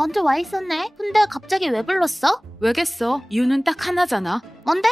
먼저 와 있었네. 근데 갑자기 왜 불렀어? 왜겠어? 이유는 딱 하나잖아. 뭔데?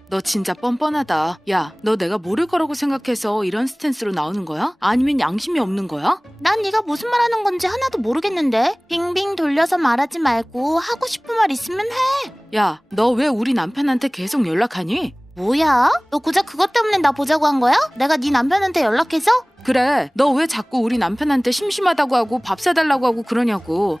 너 진짜 뻔뻔하다. 야, 너 내가 모를 거라고 생각해서 이런 스탠스로 나오는 거야? 아니면 양심이 없는 거야? 난 네가 무슨 말 하는 건지 하나도 모르겠는데. 빙빙 돌려서 말하지 말고 하고 싶은 말 있으면 해. 야, 너 왜 우리 남편한테 계속 연락하니? 뭐야? 너 고작 그것 때문에 나 보자고 한 거야? 내가 네 남편한테 연락해서? 그래, 너 왜 자꾸 우리 남편한테 심심하다고 하고 밥 사달라고 하고 그러냐고.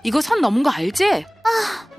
이거 선 넘은 거 알지?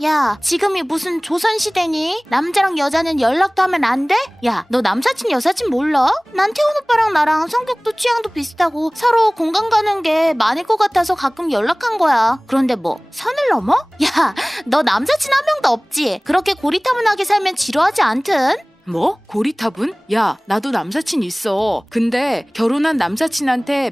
야, 지금이 무슨 조선시대니? 남자랑 여자는 연락도 하면 안 돼? 야, 너 남사친 여사친 몰라? 난 태훈 오빠랑 나랑 성격도 취향도 비슷하고 서로 공감 가는 게 많을 것 같아서 가끔 연락한 거야. 그런데 뭐, 선을 넘어? 야, 너 남사친 한 명도 없지? 그렇게 고리타분하게 살면 지루하지 않든? 뭐? 고리탑은? 야, 나도 남사친 있어. 근데 결혼한 남사친한테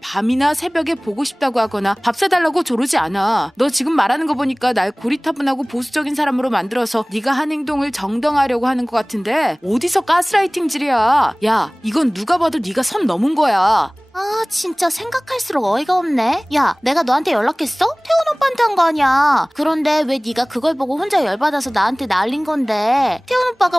밤이나 새벽에 보고 싶다고 하거나 밥 사달라고 조르지 않아. 너 지금 말하는 거 보니까 날 고리타분하고 보수적인 사람으로 만들어서 네가 한 행동을 정당하려고 하는 것 같은데 어디서 가스라이팅질이야? 야, 이건 누가 봐도 네가 선 넘은 거야. 아, 진짜 생각할수록 어이가 없네. 야, 내가 너한테 연락했어? 태훈 오빠한테 한 거 아니야. 그런데 왜 네가 그걸 보고 혼자 열받아서 나한테 날린 건데? 태훈 오빠가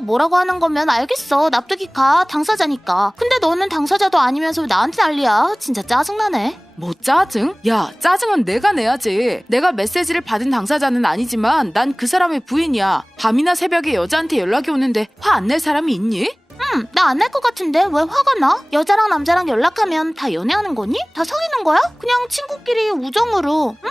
뭐라고 하는 거면 알겠어. 납득이 가. 당사자니까. 근데 너는 당사자도 아니면서 왜 나한테 난리야? 진짜 짜증나네. 뭐 짜증? 야, 짜증은 내가 내야지. 내가 메시지를 받은 당사자는 아니지만 난 그 사람의 부인이야. 밤이나 새벽에 여자한테 연락이 오는데 화 안 낼 사람이 있니? 음, 나안날것 같은데 왜 화가 나? 여자랑 남자랑 연락하면 다 연애하는 거니? 다 사귀는 거야? 그냥 친구끼리 우정으로 응?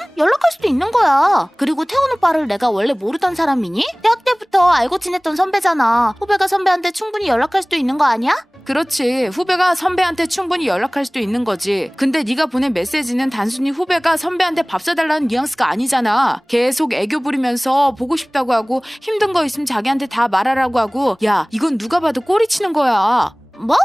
연락할 수도 있는 거야. 그리고 태훈 오빠를 내가 원래 모르던 사람이니? 대학 때부터 알고 지냈던 선배잖아. 후배가 선배한테 충분히 연락할 수도 있는 거 아니야? 그렇지. 후배가 선배한테 충분히 연락할 수도 있는 거지. 근데 네가 보낸 메시지는 단순히 후배가 선배한테 밥 사달라는 뉘앙스가 아니잖아. 계속 애교 부리면서 보고 싶다고 하고 힘든 거 있으면 자기한테 다 말하라고 하고 야, 이건 누가 봐도 꼬리 치는 거야. 뭐?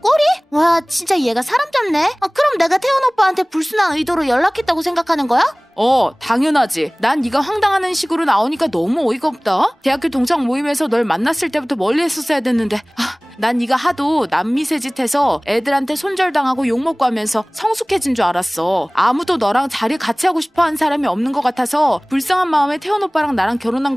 꼬리? 와 진짜 얘가 사람 잡네. 아, 그럼 내가 태훈 오빠한테 불순한 의도로 연락했다고 생각하는 거야? 어, 당연하지. 난 네가 황당하는 식으로 나오니까 너무 어이가 없다. 대학교 동창 모임에서 널 만났을 때부터 멀리 했었어야 됐는데. 아, 난 네가 하도 남미새짓해서 애들한테 손절당하고 욕먹고 하면서 성숙해진 줄 알았어. 아무도 너랑 자리 같이 하고 싶어 하는 사람이 없는 것 같아서 불쌍한 마음에 태원 오빠랑 나랑 결혼한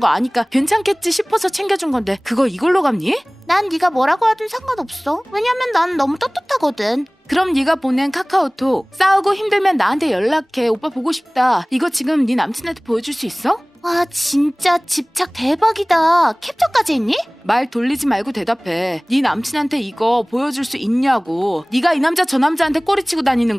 거 아니까 괜찮겠지 싶어서 챙겨준 건데 그거 이걸로 갚니? 난 네가 뭐라고 하든 상관없어. 왜냐면 난 너무 떳떳하거든. 그럼 네가 보낸 카카오톡 싸우고 힘들면 나한테 연락해 오빠 보고 싶다 이거 지금 네 남친한테 보여줄 수 있어? 와 진짜 집착 대박이다. 캡처까지 했니? 말 돌리지 말고 대답해 네 남친한테 이거 보여줄 수 있냐고 네가 이 남자 저 남자한테 꼬리치고 다니는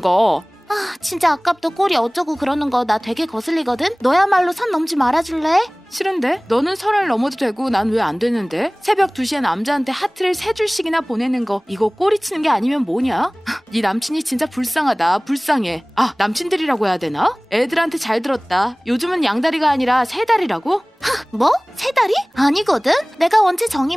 거 아 진짜 아깝다 꼬리 어쩌고 그러는 거 나 되게 거슬리거든. 너야말로 선 넘지 말아줄래? 싫은데? 너는 선을 넘어도 되고 난 왜 안 되는데? 새벽 2시에 남자한테 하트를 세 줄씩이나 보내는 거 이거 꼬리치는 게 아니면 뭐냐? 네 남친이 진짜 불쌍하다 불쌍해 아 남친들이라고 해야 되나? 애들한테 잘 들었다 요즘은 양다리가 아니라 세 다리라고? 뭐? 세 달이? 아니거든. 내가 원체 정이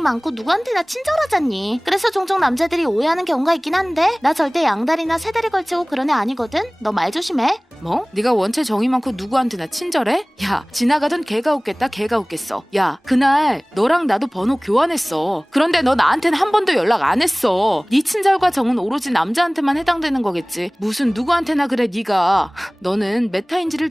많고 누구한테나 친절하잖니. 그래서 종종 남자들이 오해하는 경우가 있긴 한데 나 절대 양다리나 세 다리 걸치고 그런 애 아니거든. 너 말 조심해. 뭐? 네가 원체 정이 많고 누구한테나 친절해? 야 지나가던 개가 웃겠다 개가 웃겠어 야 그날 너랑 나도 번호 교환했어 그런데 너 나한테는 한 번도 연락 안 했어 네 친절과 정은 오로지 남자한테만 해당되는 거겠지 무슨 누구한테나 그래 네가 너는 메타인지를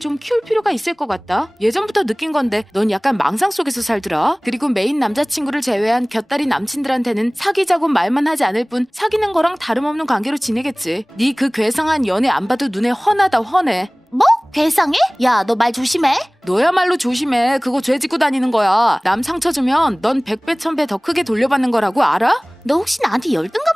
좀 키울 필요가 있을 것 같다 예전부터 느낀 건데 넌 약간 망상 속에서 살더라 그리고 메인 남자친구를 제외한 곁다리 남친들한테는 사귀자고 말만 하지 않을 뿐 사귀는 거랑 다름없는 관계로 지내겠지 네 그 괴상한 연애 안 봐도 눈에 훤하다 훤해 뭐? 괴상해? 야 너 말 조심해. 너야말로 조심해. 그거 죄 짓고 다니는 거야. 남 상처 주면 넌 백배 천배 더 크게 돌려받는 거라고 알아? 너 혹시 나한테 열등감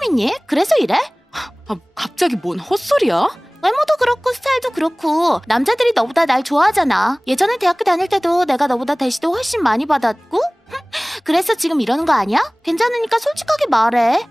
있니? 그래서 이래? 아, 갑자기 뭔 헛소리야? 외모도 그렇고 스타일도 그렇고 남자들이 너보다 날 좋아하잖아. 예전에 대학교 다닐 때도 내가 너보다 대시도 훨씬 많이 받았고 그래서 지금 이러는 거 아니야? 괜찮으니까 솔직하게 말해.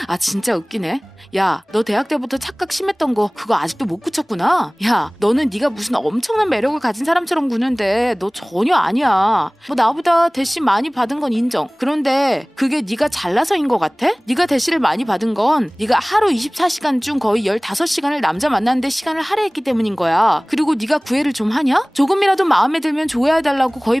아 진짜 웃기네. 야, 너 대학 때부터 착각 심했던 거 그거 아직도 못 고쳤구나. 야, 너는 네가 무슨 엄청난 매력을 가진 사람처럼 구는데 너 전혀 아니야. 뭐 나보다 대시 많이 받은 건 인정. 그런데 그게 네가 잘나서인 것 같아? 네가 대시를 많이 받은 건 네가 하루 24시간 중 거의 15시간을 남자 만나는데 시간을 할애했기 때문인 거야. 그리고 네가 구애를 좀 하냐? 조금이라도 마음에 들면 좋아해달라고 거의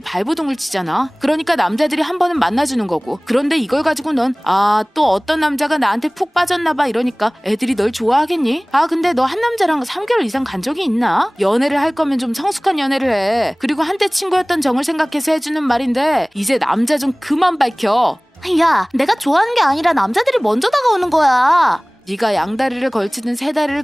발버둥을 치잖아. 그러니까 남자들이 한 번은 만나주는 거고. 그런데 이걸 가지고 넌 아 또 어떤 남자가 나한테 푹 빠졌나 봐 이러니까 하니까 애들이 널 좋아하겠니? 아 근데 너 한 남자랑 3개월 이상 간 적이 있나? 연애를 할 거면 좀 성숙한 연애를 해. 그리고 한때 친구였던 정을 생각해서 해주는 말인데 이제 남자 좀 그만 밝혀. 야, 내가 좋아하는 게 아니라 남자들이 먼저 다가오는 거야. 네가 양다리를 걸치든 세 다리를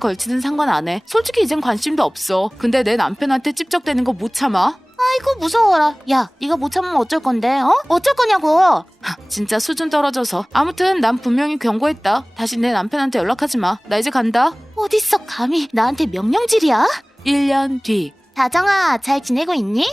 걸치든 상관 안 해. 솔직히 이젠 관심도 없어. 근데 내 남편한테 찝적대는 거 못 참아. 아이고 무서워라. 야, 네가 못 참으면 어쩔 건데? 어? 어쩔 거냐고. 진짜 수준 떨어져서. 아무튼 난 분명히 경고했다. 다시 내 남편한테 연락하지 마. 나 이제 간다. 어딨어 감히 나한테 명령질이야? 1년 뒤. 다정아, 잘 지내고 있니?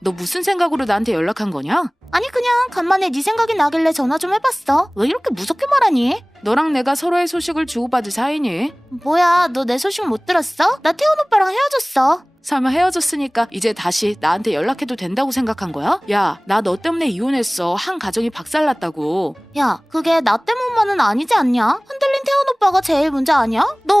너 무슨 생각으로 나한테 연락한 거냐? 아니 그냥 간만에 네 생각이 나길래 전화 좀 해봤어. 왜 이렇게 무섭게 말하니? 너랑 내가 서로의 소식을 주고받을 사이니? 뭐야, 너 내 소식 못 들었어? 나 태훈 오빠랑 헤어졌어. 설마 헤어졌으니까 이제 다시 나한테 연락해도 된다고 생각한 거야? 야, 나 너 때문에 이혼했어. 한 가정이 박살났다고. 야, 그게 나 때문만은 아니지 않냐? 흔들린 태훈 오빠가 제일 문제 아니야? 너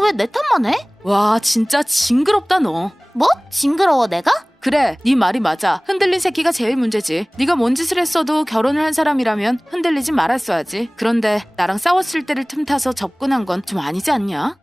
왜 내 탓만 해? 와, 진짜 징그럽다 너. 뭐? 징그러워 내가? 그래, 네 말이 맞아. 흔들린 새끼가 제일 문제지. 네가 뭔 짓을 했어도 결혼을 한 사람이라면 흔들리지 말았어야지. 그런데 나랑 싸웠을 때를 틈타서 접근한 건 좀 아니지 않냐?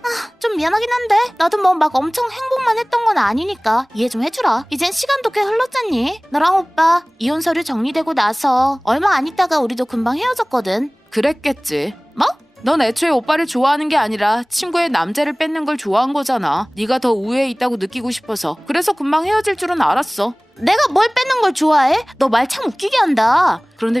좀 미안하긴 한데 나도 뭐 막 엄청 행복만 했던 건 아니니까 이해 좀 해주라. 이젠 시간도 꽤 흘렀잖니. 너랑 오빠 이혼 서류 정리되고 나서 얼마 안 있다가 우리도 금방 헤어졌거든. 그랬겠지. 뭐? 넌 애초에 오빠를 좋아하는 게 아니라 친구의 남자를 뺏는 걸 좋아한 거잖아. 네가 더 우위에 있다고 느끼고 싶어서. 그래서 금방 헤어질 줄은 알았어. 내가 뭘 뺏는 걸 좋아해? 너 말 참 웃기게 한다. 그런데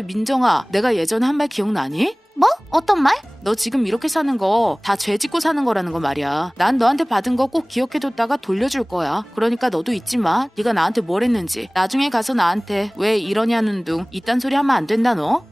민정아, 내가 예전에 한 말 기억나니? 뭐? 어떤 말? 너 지금 이렇게 사는 거 다 죄 짓고 사는 거라는 거 말이야. 난 너한테 받은 거 꼭 기억해뒀다가 돌려줄 거야. 그러니까 너도 잊지 마. 네가 나한테 뭘 했는지. 나중에 가서 나한테 왜 이러냐는 둥 이딴 소리 하면 안 된다 너.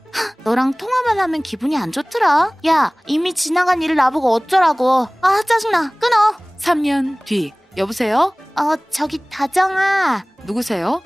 너랑 통화만 하면 기분이 안 좋더라. 야, 이미 지나간 일을 나보고 어쩌라고. 아, 짜증나. 끊어. 3년 뒤. 여보세요? 어, 저기 다정아. 누구세요?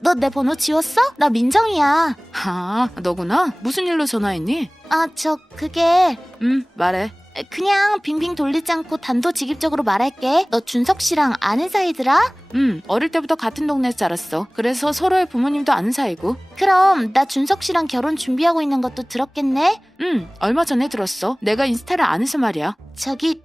너내 번호 지웠어? 나 민정이야. 아, 너구나. 무슨 일로 전화했니? 아, 저 그게 음, 말해. 그냥 빙빙 돌리지 않고 단도직입적으로 말할게. 너 준석 씨랑 아는 사이더라? 음, 어릴 때부터 같은 동네에서 자랐어. 그래서 서로의 부모님도 아는 사이고. 그럼 나 준석 씨랑 결혼 준비하고 있는 것도 들었겠네? 음, 얼마 전에 들었어. 내가 인스타를 안 해서 말이야. 저기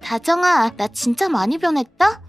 다정아, 나 진짜 많이 변했다?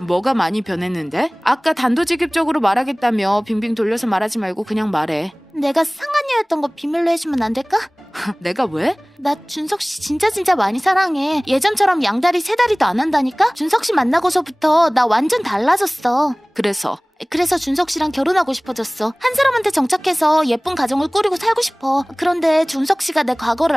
뭐가 많이 변했는데? 아까 단도직입적으로 말하겠다며 빙빙 돌려서 말하지 말고 그냥 말해. 내가 상한녀였던 거 비밀로 해주면 안 될까? 내가 왜? 나 준석 씨 진짜 진짜 많이 사랑해. 예전처럼 양다리 세다리도 안 한다니까? 준석 씨 만나고서부터 나 완전 달라졌어. 그래서 그래서 준석 씨랑 결혼하고 싶어졌어. 한 사람한테 정착해서 예쁜 가정을 꾸리고 살고 싶어. 그런데 준석 씨가 내 과거를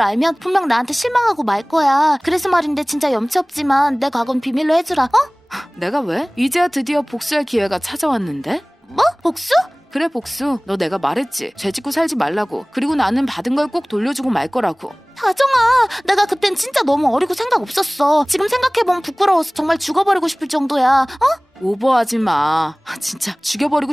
알면 분명 나한테 실망하고 말 거야. 그래서 말인데 진짜 염치 없지만 내 과거는 비밀로 해주라. 어? 내가 왜? 이제야 드디어 복수할 기회가 찾아왔는데? 뭐? 복수? 그래 복수. 너 내가 말했지. 죄 짓고 살지 말라고. 그리고 나는 받은 걸 꼭 돌려주고 말 거라고. 다정아, 내가 그땐 진짜 너무 어리고 생각 없었어. 지금 생각해보면 부끄러워서 정말 죽어버리고 싶을 정도야. 어? 오버하지 마. 아, 진짜 죽여버리고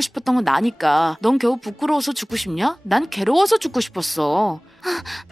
싶었던 건 나니까. 넌 겨우 부끄러워서 죽고 싶냐? 난 괴로워서 죽고 싶었어.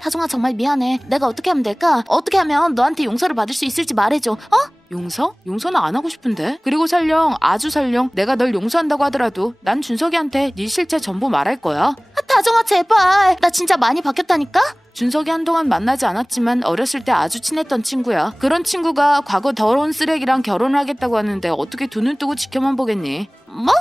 다정아 정말 미안해. 내가 어떻게 하면 될까? 어떻게 하면 너한테 용서를 받을 수 있을지 말해줘. 어? 용서? 용서는 안 하고 싶은데. 그리고 설령 아주 설령 내가 널 용서한다고 하더라도 난 준석이한테 네 실체 전부 말할 거야. 아, 다정아 제발. 나 진짜 많이 바뀌었다니까? 준석이 한동안 만나지 않았지만 어렸을 때 아주 친했던 친구야. 그런 친구가 과거 더러운 쓰레기랑 결혼을 하겠다고 하는데 어떻게 두 눈 뜨고 지켜만 보겠니? 뭐?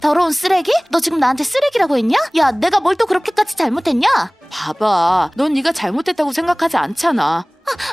더러운 쓰레기? 너 지금 나한테 쓰레기라고 했냐? 야, 내가 뭘 또 그렇게까지 잘못했냐? 봐봐. 넌 네가 잘못했다고 생각하지 않잖아.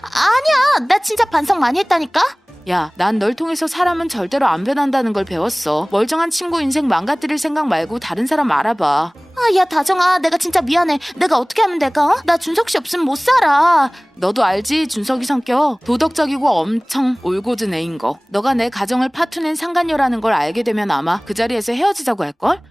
아니야, 나 진짜 반성 많이 했다니까? 야, 난 널 통해서 사람은 절대로 안 변한다는 걸 배웠어. 멀쩡한 친구 인생 망가뜨릴 생각 말고 다른 사람 알아봐. 아, 야, 다정아, 내가 진짜 미안해. 내가 어떻게 하면 될까? 어? 나 준석 씨 없으면 못 살아. 너도 알지? 준석이 성격 도덕적이고 엄청 올고든 애인 거. 너가 내 가정을 파투낸 상간녀라는 걸 알게 되면 아마 그 자리에서 헤어지자고 할걸?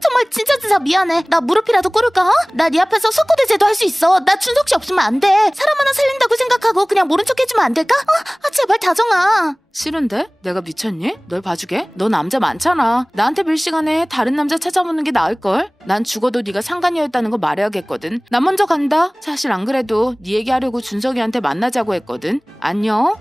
정말 진짜 진짜 미안해. 나 무릎이라도 꿇을까? 어? 나네 앞에서 석고대 제도 할 수 있어. 나 준석 씨 없으면 안 돼. 사람 하나 살린다고 생각하고 그냥 모른 척 해주면 안 될까? 어? 아, 제발 다정아. 싫은데? 내가 미쳤니? 널 봐주게? 너 남자 많잖아. 나한테 빌 시간에 다른 남자 찾아보는 게 나을걸? 난 죽어도 네가 상간녀였다는 거 말해야겠거든. 나 먼저 간다. 사실 안 그래도 네 얘기하려고 준석이한테 만나자고 했거든. 안녕.